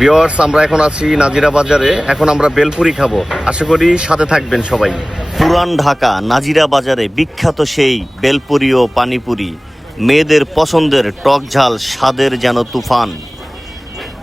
বিয়ার্স আমরা এখন আছি নাজিরা বাজারে। এখন আমরা বেলপুরি খাব। আশা করি সাথে থাকবেন সবাই। পুরান ঢাকা, নাজিরা বাজারে বিখ্যাত সেই বেলপুরি ও পানিপুরি। মেয়েদের পছন্দের টক ঝাল, স্বাদের যেন তুফান।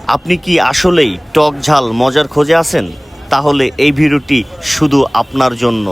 আপনি কি আসলেই টক ঝাল মজার খোঁজে আছেন? তাহলে এই ভিডিওটি শুধু আপনার জন্য।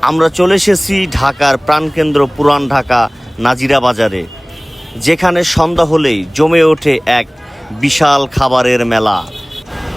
আমরা চলে এসেছি ঢাকার প্রাণকেন্দ্র পুরান ঢাকা, নাজিরা বাজারে। যেখানে সন্ধ্যা হলেই জমে ওঠে এক বিশাল খাবারের মেলা।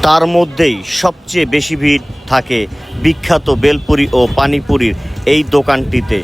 তার মধ্যেই সবচেয়ে বেশি ভিড় থাকে বিখ্যাত বেলপুরি ও পানিপুরির এই দোকানটিতে।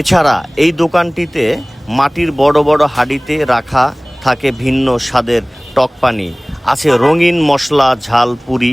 এছাড়া এই দোকানটিতে মাটির বড় বড় হাঁড়িতে রাখা থাকে ভিন্ন স্বাদের টক পানি। আছে রঙিন মশলা, ঝাল পুরি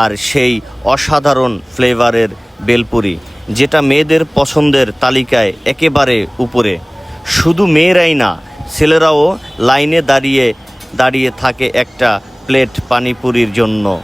আর সেই অসাধারণ ফ্লেভারের বেলপুরি, যেটা মেয়েদের পছন্দের তালিকায় একেবারে উপরে। শুধু মেয়েরাই না, ছেলেরাও লাইনে দাঁড়িয়ে দাঁড়িয়ে থাকে একটা প্লেট পানিপুরির জন্য।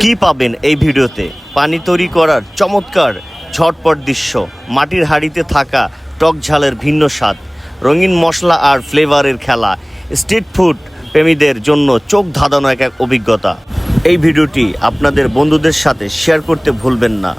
কি পাবেন এই ভিডিওতে? পানি তৈরি করার চমৎকার, ঝটপট দৃশ্য। মাটির হাঁড়িতে থাকা টক ঝালের ভিন্ন স্বাদ। রঙিন মশলা আর ফ্লেভারের খেলা। স্ট্রিট ফুড প্রেমীদের জন্য চোখ ধাঁধানো এক এক অভিজ্ঞতা। এই ভিডিওটি আপনাদের বন্ধুদের সাথে শেয়ার করতে ভুলবেন না।